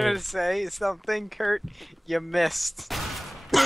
just gonna say something, Curt. You missed. you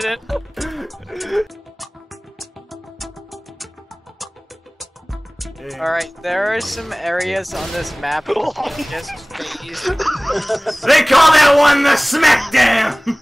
didn't. Alright, there are some areas on this map just phased. They call that one the Smackdown!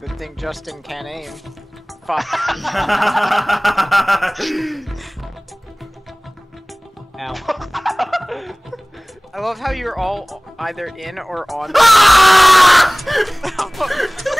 Good thing Justin can't aim. Fuck. Ow. I love how you're all either in or on. Ah!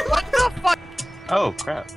what the fuck? Oh crap.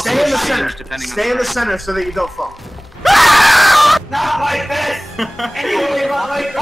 Stay in the center. Stay in the center so that you don't fall. Not like this! Anyway, not like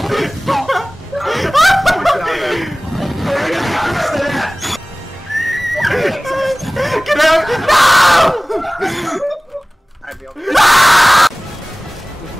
Get out! No!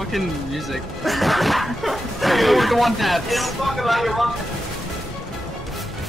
Fucking music. One tap. You don't talk about your mom.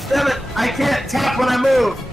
Damn it! I can't tap when I move.